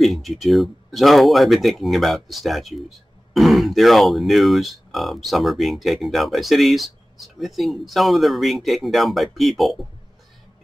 Greetings, YouTube. So I've been thinking about the statues. They're all in the news. Um, some are being taken down by cities. Some, some of them are being taken down by people.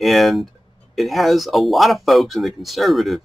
And it has a lot of folks in the conservative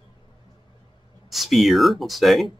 sphere, let's say,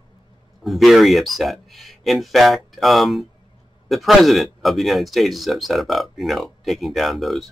very upset. In fact, um, the president of the United States is upset about, you know, taking down those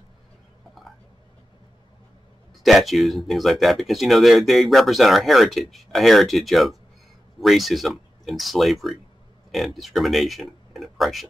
statues and things like that because, you know, they they represent our heritage, a heritage of racism and slavery and discrimination and oppression,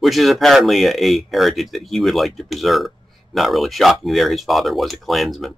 which is apparently a, a heritage that he would like to preserve. Not really shocking there. His father was a Klansman.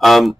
Um,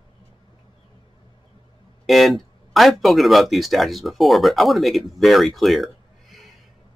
and I've spoken about these statues before, but I want to make it very clear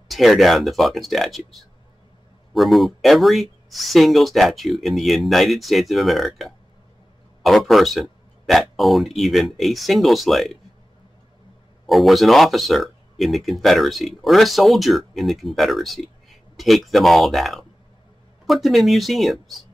tear down the fucking statues. Remove every single statue in the United States of America of a person that owned even a single slave or was an officer in the Confederacy or a soldier in the Confederacy. Take them all down. Put them in museums.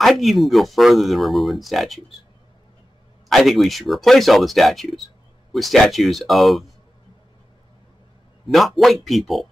I'd even go further than removing the statues. I think we should replace all the statues with statues of not white people.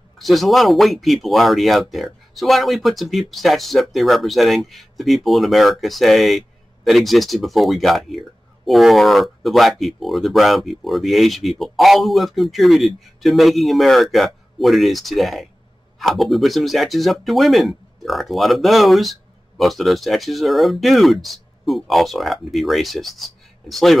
Because there's a lot of white people already out there. So why don't we put some people, statues up there representing the people in America, say, that existed before we got here? Or the black people, or the brown people, or the Asian people, all who have contributed to making America what it is today. How about we put some statues up to women? There aren't a lot of those. Most of those statues are of dudes who also happen to be racists and slave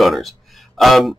owners. Um,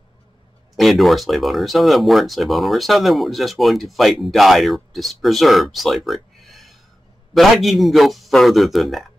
and or slave owners. Some of them weren't slave owners. Some of them were just willing to fight and die to, to preserve slavery. But I'd even go further than that.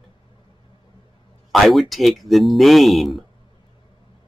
I would take the name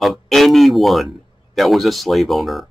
of anyone that was a slave owner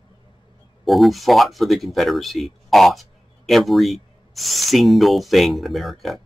or who fought for the Confederacy off every single thing in America.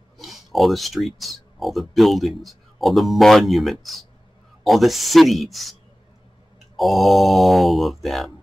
All the streets, all the buildings, all the monuments, all the cities, all of them.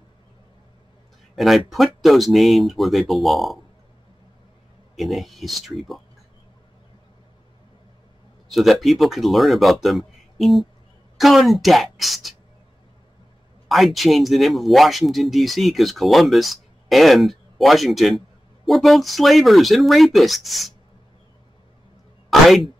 And I put those names where they belong in a history book so that people could learn about them in context. I'd change the name of Washington, D.C. because Columbus and Washington were both slavers and rapists. I'd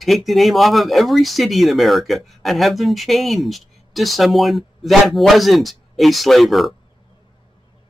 take the name off of every city in America and have them changed to someone that wasn't a slaver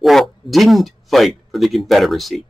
or didn't fight for the Confederacy.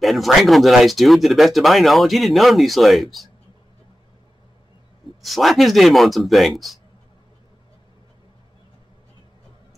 Ben Franklin's a nice dude. To the best of my knowledge, he didn't own any slaves. Slap his name on some things.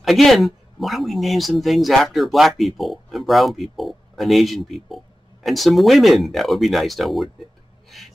Again, why don't we name some things after black people and brown people and Asian people and some women? That would be nice now, wouldn't it?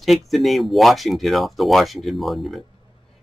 Take the name Washington off the Washington Monument.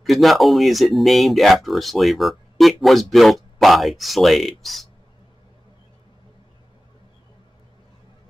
Because not only is it named after a slaver, it was built by slaves.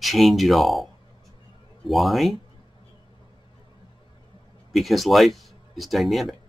Change it all. Why? Because life is dynamic.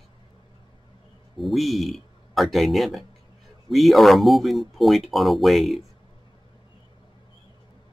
We are dynamic. We are a moving point on a wave.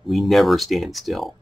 We never stand still.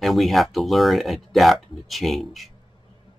And we have to learn, and adapt, and to change.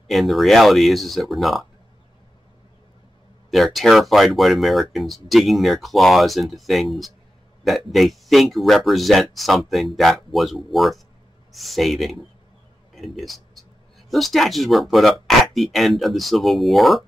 And the reality is, is that we're not. There are terrified white Americans digging their claws into things that they think represent something that was worth saving, and isn't. Those statues weren't put up at the end of the Civil War.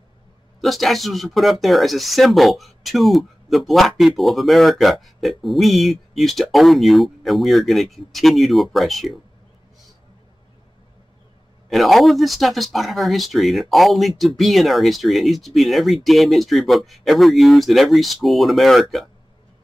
Those statues were put up there as a symbol to the black people of America that we used to own you and we are going to continue to oppress you. And all of this stuff is part of our history, and it all needs to be in our history. It needs to be in every damn history book ever used in every school in America.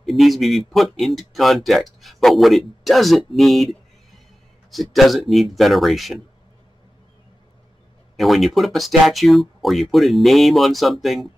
It needs to be put into context. But what it doesn't need is it doesn't need veneration. And when you put up a statue or you put a name on something,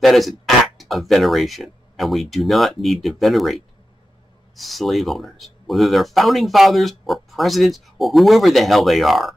that is an act of veneration. And we do not need to venerate slave owners, whether they're founding fathers or presidents or whoever the hell they are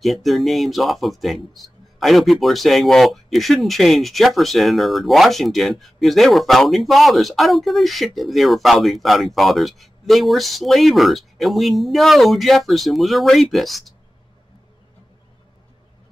get their names off of things. I know people are saying, well, you shouldn't change Jefferson or Washington because they were founding fathers. I don't give a shit that they were founding founding fathers. They were slavers, and we know Jefferson was a rapist.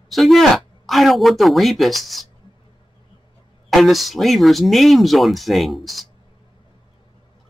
So yeah, I don't want the rapists and the slavers' names on things.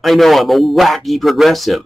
I know I'm a wacky progressive.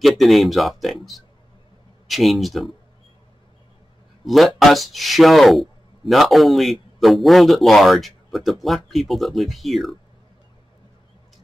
Get the names off things. Change them. Let us show not only the world at large, but the black people that live here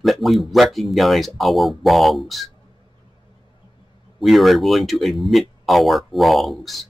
that we recognize our wrongs. We are willing to admit our wrongs.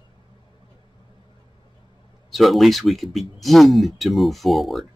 So at least we can begin to move forward.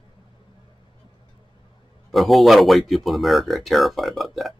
But a whole lot of white people in America are terrified about that.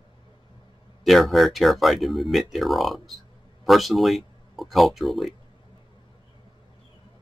They're terrified to admit their wrongs, personally or culturally.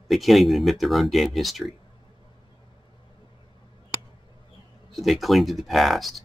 They can't even admit their own damn history. So they cling to the past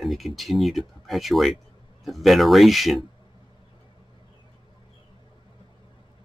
and they continue to perpetuate the veneration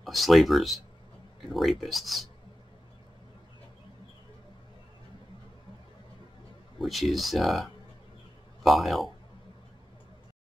of slavers and rapists, which is uh, vile.